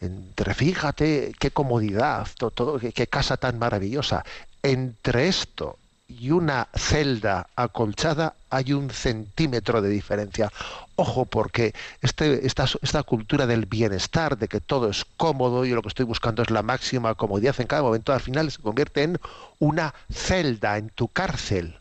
entre, fíjate qué comodidad, todo, todo, qué, qué casa tan maravillosa. Entre esto y una celda acolchada hay un centímetro de diferencia. Ojo, porque este, esta, cultura del bienestar, de que todo es cómodo y lo que estoy buscando es la máxima comodidad en cada momento, al final se convierte en una celda en tu cárcel,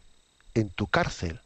en tu cárcel.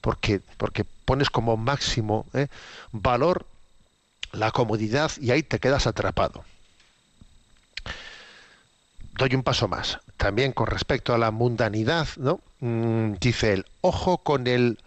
Porque, porque pones como máximo ¿eh? valor la comodidad y ahí te quedas atrapado. Doy un paso más. También con respecto a la mundanidad, ¿no? Mm, dice él, ojo con el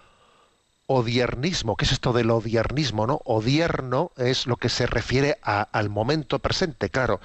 odiernismo. ¿Qué es esto del odiernismo? ¿no? Odierno es lo que se refiere al momento presente. Claro,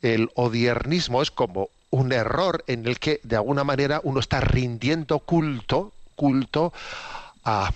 el odiernismo es como un error en el que de alguna manera uno está rindiendo culto, culto a,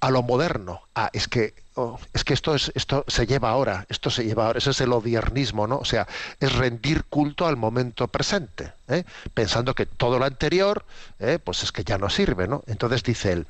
a lo moderno. Ah, es que oh, es que esto es esto se lleva ahora, esto se lleva ahora. Ese es el odiernismo, ¿no? O sea, es rendir culto al momento presente, ¿eh? pensando que todo lo anterior, ¿eh? pues es que ya no sirve, ¿no? Entonces dice él.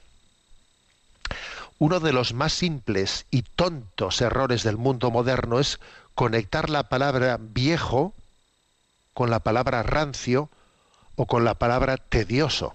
Uno de los más simples y tontos errores del mundo moderno es conectar la palabra viejo con la palabra rancio o con la palabra tedioso.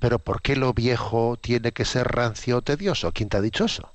Pero ¿por qué lo viejo tiene que ser rancio o tedioso? ¿Quién te ha dicho eso?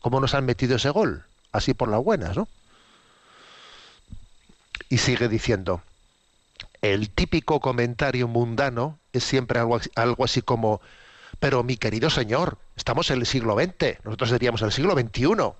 ¿Cómo nos han metido ese gol? Así por las buenas, ¿no? Y sigue diciendo, el típico comentario mundano es siempre algo, así- algo así como, Pero mi querido señor, estamos en el siglo XX, nosotros diríamos el siglo XXI.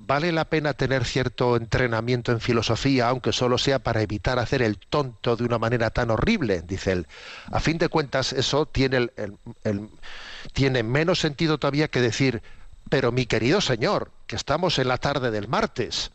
¿Vale la pena tener cierto entrenamiento en filosofía, aunque solo sea para evitar hacer el tonto de una manera tan horrible? Dice él. A fin de cuentas, eso tiene, menos sentido todavía que decir, pero mi querido señor, que estamos en la tarde del martes.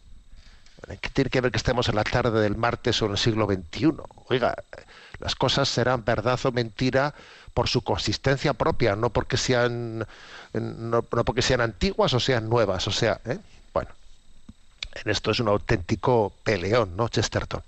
¿Qué tiene que ver que estemos en la tarde del martes o en el siglo XXI? Oiga, las cosas serán verdad o mentira por su consistencia propia, no porque sean, no porque sean antiguas o sean nuevas. O sea, ¿eh? En esto es un auténtico peleón, ¿no, Chesterton?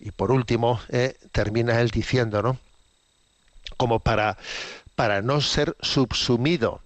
Y por último, eh, termina él diciendo, ¿no? Como para, para no ser subsumido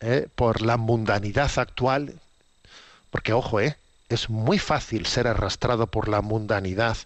eh, por la mundanidad actual, porque ojo, ¿eh? es muy fácil ser arrastrado por la mundanidad,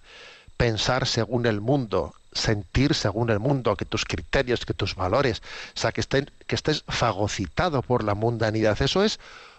pensar según el mundo, sentir según el mundo, que tus criterios, que tus valores, o sea, que, que estés fagocitado por la mundanidad. Eso es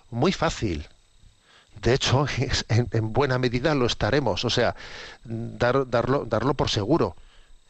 muy fácil. De hecho, en, en buena medida lo estaremos. O sea, dar- darlo, darlo por seguro.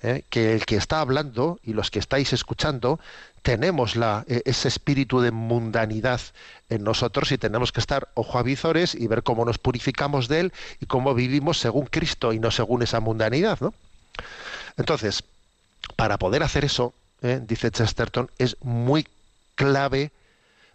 ¿eh? Que el que está hablando y los que estáis escuchando tenemos la, e- ese espíritu de mundanidad en nosotros y tenemos que estar ojo a visores y ver cómo nos purificamos de él y cómo vivimos según Cristo y no según esa mundanidad. Entonces, para poder hacer eso, ¿eh? dice Chesterton, es muy clave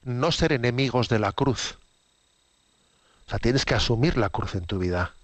no ser enemigos de la cruz. O sea, tienes que asumir la cruz en tu vida.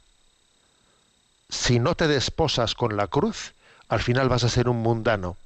Si no te desposas con la cruz, al final vas a ser un mundano.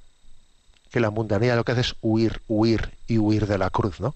Que la mundanía lo que hace es huir, huir y huir de la cruz, ¿no?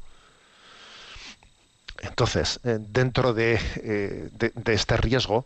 Entonces, eh, dentro de, eh, de- de este riesgo,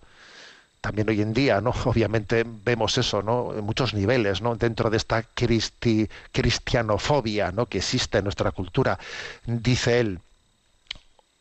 también hoy en día, ¿no? Obviamente vemos eso, ¿no? En muchos niveles, ¿no? Dentro de esta cristi- cristianofobia, ¿no? Que existe en nuestra cultura, dice él,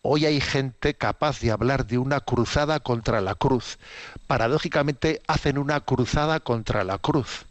Hoy hay gente capaz de hablar de una cruzada contra la cruz. Paradójicamente hacen una cruzada contra la cruz.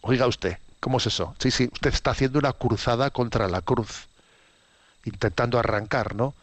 Oiga usted, ¿cómo es eso? Sí, sí, usted está haciendo una cruzada contra la cruz, intentando arrancar, ¿no?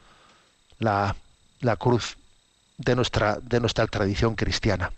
La, la cruz de nuestra, de nuestra tradición cristiana.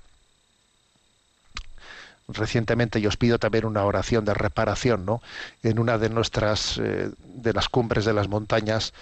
Recientemente yo os pido también una oración de reparación, ¿no? En una de nuestras, eh, de las cumbres de las montañas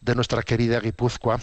de nuestra querida Guipúzcoa,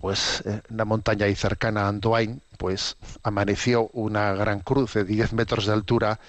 pues eh, una montaña ahí cercana a Andoain, pues amaneció una gran cruz de 10 metros de altura,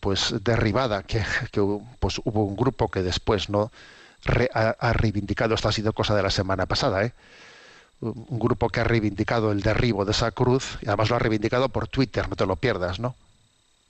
pues derribada, que, pues, hubo un grupo que después no ha, ha reivindicado, esto ha sido cosa de la semana pasada, ¿eh? Un grupo que ha reivindicado el derribo de esa cruz, y además lo ha reivindicado por Twitter, no te lo pierdas, ¿no?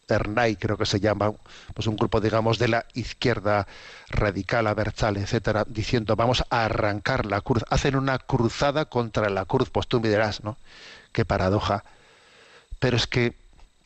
Ernai creo que se llama, pues un grupo, digamos, de la izquierda radical, abertzale, etcétera, diciendo vamos a arrancar la cruz, hacen una cruzada contra la cruz, pues tú me dirás, ¿no? Qué paradoja. Pero es que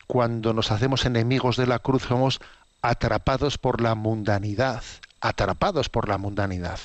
cuando nos hacemos enemigos de la cruz somos atrapados por la mundanidad, atrapados por la mundanidad.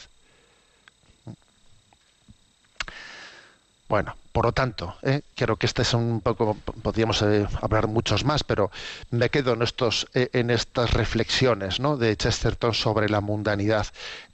Bueno, por lo tanto, ¿eh? creo que este es un poco, podríamos eh, hablar muchos más, pero me quedo en, estos, eh, en estas reflexiones ¿no? de Chesterton sobre la mundanidad.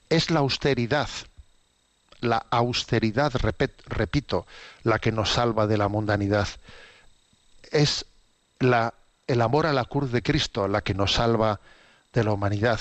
Es la austeridad, la austeridad, repito, la que nos salva de la mundanidad. Es la, el amor a la cruz de Cristo la que nos salva de la humanidad.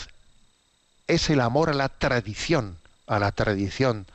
Es el amor a la tradición, a la tradición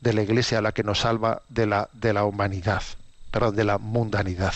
de la Iglesia la que nos salva de la, de la humanidad, perdón, de la mundanidad.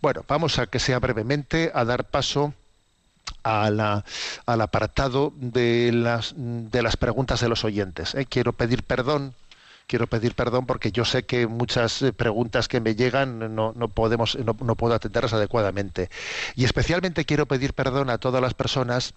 Bueno, vamos a que sea brevemente a dar paso a la- al apartado de las, de las preguntas de los oyentes. ¿eh? Quiero pedir perdón, quiero pedir perdón porque yo sé que muchas eh, preguntas que me llegan no, no podemos, no, no puedo atenderlas adecuadamente. Y especialmente quiero pedir perdón a todas las personas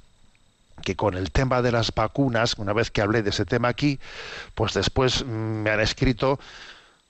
que con el tema de las vacunas, una vez que hablé de ese tema aquí, pues después me han escrito,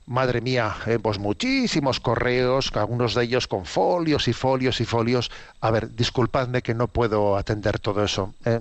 madre mía, eh, pues muchísimos correos, algunos de ellos con folios y folios y folios. A ver, disculpadme que no puedo atender todo eso. eh,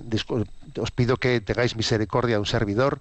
os pido que tengáis misericordia de un servidor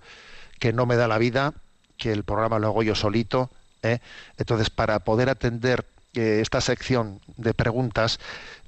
que no me da la vida, que el programa lo hago yo solito. eh. Entonces, para poder atender eh, esta sección de preguntas,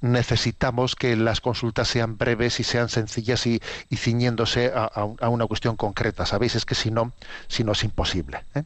necesitamos que las consultas sean breves y sean sencillas y, y ciñéndose a, a un- a una cuestión concreta. Sabéis, es que si no, si no es imposible. ¿eh?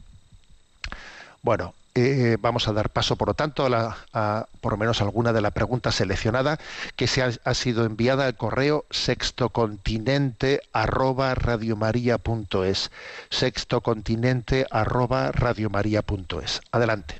Bueno, eh, vamos a dar paso, por lo tanto, a, la- a, por lo menos alguna de la pregunta seleccionada que se ha, ha sido enviada al correo sextocontinente arroba radiomaria.es. Sextocontinente arroba radiomaria.es. Adelante.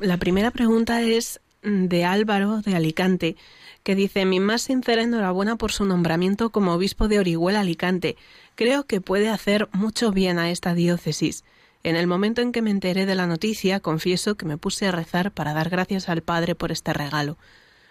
La primera pregunta es de Álvaro de Alicante, que dice mi más sincera enhorabuena por su nombramiento como obispo de Orihuela Alicante. Creo que puede hacer mucho bien a esta diócesis. En el momento en que me enteré de la noticia, confieso que me puse a rezar para dar gracias al Padre por este regalo.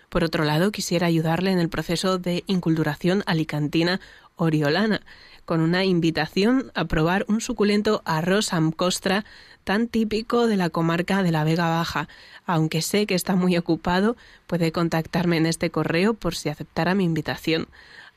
Por otro lado, quisiera ayudarle en el proceso de inculturación alicantina oriolana, con una invitación a probar un suculento arroz amcostra tan típico de la comarca de la Vega Baja. Aunque sé que está muy ocupado, puede contactarme en este correo por si aceptara mi invitación.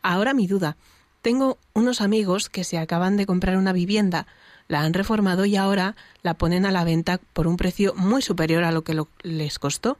Ahora mi duda. Tengo unos amigos que se acaban de comprar una vivienda, la han reformado y ahora la ponen a la venta por un precio muy superior a lo que les costó.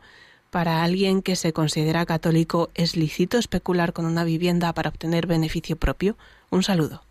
Para alguien que se considera católico, ¿es lícito especular con una vivienda para obtener beneficio propio? Un saludo.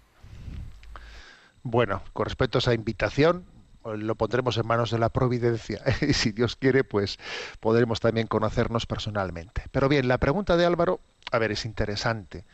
Bueno, con respecto a esa invitación, lo pondremos en manos de la providencia y si Dios quiere, pues podremos también conocernos personalmente. Pero bien, la pregunta de Álvaro, a ver, es interesante.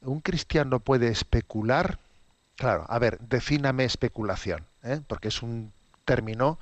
¿Un cristiano puede especular? Claro, a ver, defíname especulación, ¿eh? porque es un término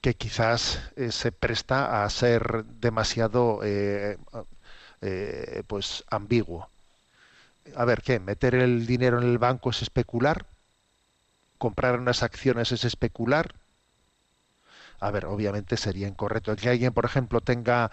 que quizás eh, se presta a ser demasiado eh, pues ambiguo. A ver, ¿qué? ¿Meter el dinero en el banco es especular? ¿Comprar unas acciones es especular? A ver, obviamente sería incorrecto. Que alguien, por ejemplo, tenga,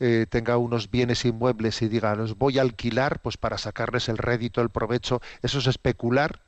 eh, tenga unos bienes inmuebles y diga, los voy a alquilar pues para sacarles el rédito, el provecho, ¿eso es especular?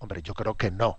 Hombre, yo creo que no.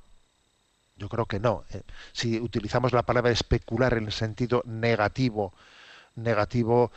Yo creo que no. Eh, si utilizamos la palabra especular en el sentido negativo, negativo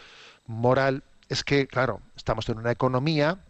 moral, es que, claro, estamos en una economía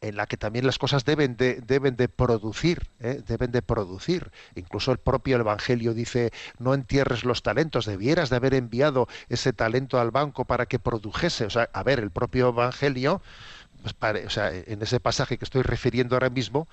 en la que también las cosas deben de, deben de producir, ¿eh? deben de producir. Incluso el propio Evangelio dice, no entierres los talentos, debieras de haber enviado ese talento al banco para que produjese. O sea, a ver, el propio Evangelio, pues, o sea, en ese pasaje que estoy refiriendo ahora mismo,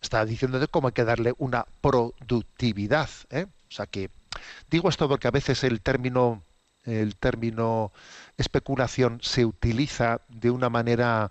está diciendo de cómo hay que darle una productividad. ¿eh? O sea que digo esto porque a veces el término el término especulación se utiliza de una manera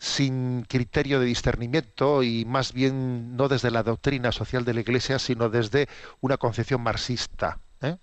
sin criterio de discernimiento y más bien no desde la doctrina social de la Iglesia, sino desde una concepción marxista ¿eh?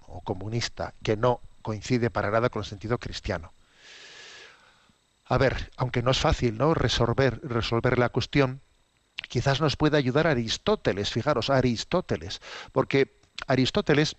o comunista que no coincide para nada con el sentido cristiano. A ver, aunque no es fácil ¿no? resolver, resolver la cuestión, quizás nos pueda ayudar Aristóteles, fijaros, Aristóteles, porque Aristóteles,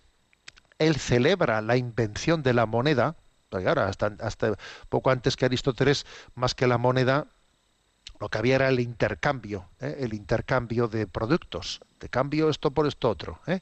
él celebra la invención de la moneda, porque ahora hasta, hasta poco antes que Aristóteles, más que la moneda, lo que había era el intercambio, ¿eh? el intercambio de productos, de cambio esto por esto otro. ¿eh?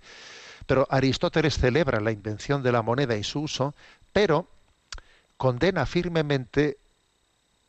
Pero Aristóteles celebra la invención de la moneda y su uso, pero condena firmemente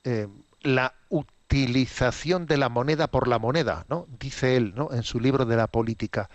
eh, la utilización de la moneda por la moneda, ¿no? Dice él, ¿no? En su libro de la política,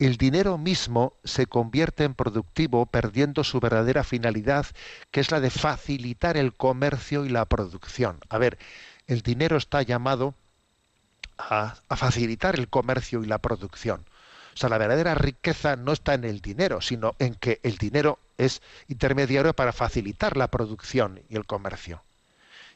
el dinero mismo se convierte en productivo perdiendo su verdadera finalidad, que es la de facilitar el comercio y la producción. A ver, el dinero está llamado a, facilitar el comercio y la producción. O sea, la verdadera riqueza no está en el dinero, sino en que el dinero es intermediario para facilitar la producción y el comercio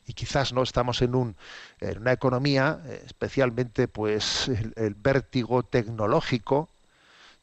y quizás no estamos en, un, en una economía, eh, especialmente pues el vértigo tecnológico,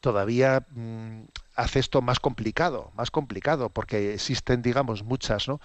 todavía mm, hace esto más complicado, más complicado, porque existen, digamos, muchas, ¿no?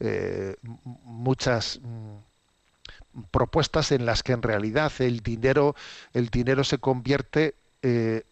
Eh, muchas mm, propuestas en las que en realidad el dinero, el dinero se convierte eh,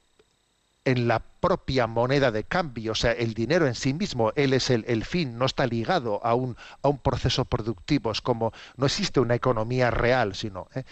en la propia moneda de cambio, o sea, el dinero en sí mismo, él es el, el fin, no está ligado a un, a un proceso productivo, es como, no existe una economía real, sino, ¿eh?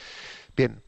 bien,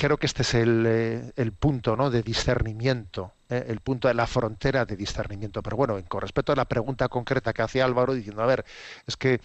creo que este es el, eh, punto ¿no? de discernimiento, ¿eh? el punto de la frontera de discernimiento. Pero bueno, en- con respecto a la pregunta concreta que hace Álvaro, diciendo, a ver, es que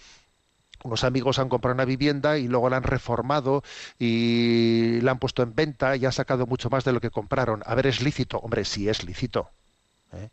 unos amigos han comprado una vivienda y luego la han reformado y la han puesto en venta y han sacado mucho más de lo que compraron. A ver, ¿es lícito? Hombre, sí es lícito. ¿eh?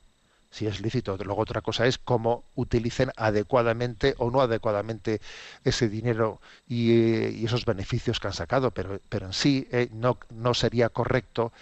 Sí es lícito. Luego otra cosa es cómo utilicen adecuadamente o no adecuadamente ese dinero y, eh, esos beneficios que han sacado. Pero, pero en sí eh, no, no sería correcto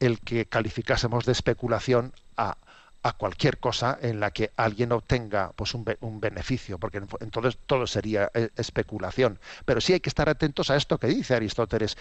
el que calificásemos de especulación a, a cualquier cosa en la que alguien obtenga pues un, un beneficio, porque en- entonces todo sería eh, especulación. Pero sí hay que estar atentos a esto que dice Aristóteles,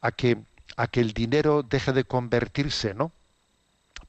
a que, a que el dinero deje de convertirse, ¿no?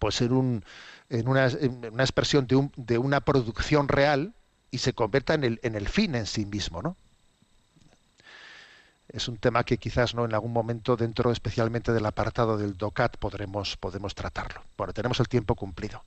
Pues en, un, en, una, una expresión de, un- de una producción real y se convierta en el, en el fin en sí mismo, ¿no? es un tema que quizás no en algún momento dentro especialmente del apartado del DOCAT podremos, podemos tratarlo. Bueno, tenemos el tiempo cumplido.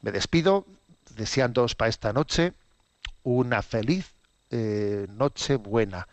Me despido deseándoos para esta noche una feliz eh, noche buena.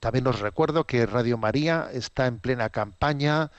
También os recuerdo que Radio María está en plena campaña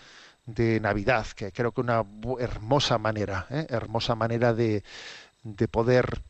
de Navidad, que creo que una hermosa manera, ¿eh? hermosa manera de, de poder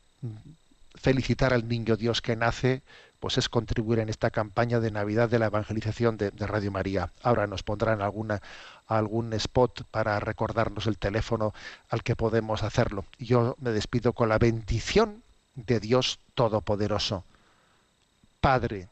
felicitar al niño Dios que nace, pues es contribuir en esta campaña de Navidad de la evangelización de, de Radio María. Ahora nos pondrán alguna, algún spot para recordarnos el teléfono al que podemos hacerlo. Yo me despido con la bendición de Dios Todopoderoso. Padre,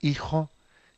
Hijo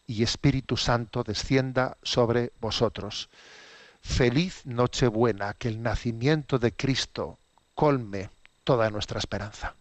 y Espíritu Santo descienda sobre vosotros. Feliz Nochebuena, que el nacimiento de Cristo colme toda nuestra esperanza.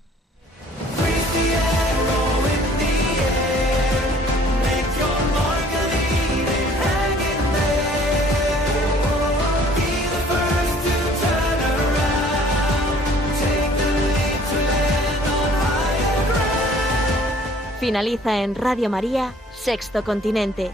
Finaliza en Radio María, Sexto Continente,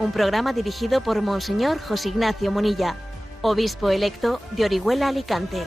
un programa dirigido por Monseñor José Ignacio Munilla, obispo electo de Orihuela Alicante.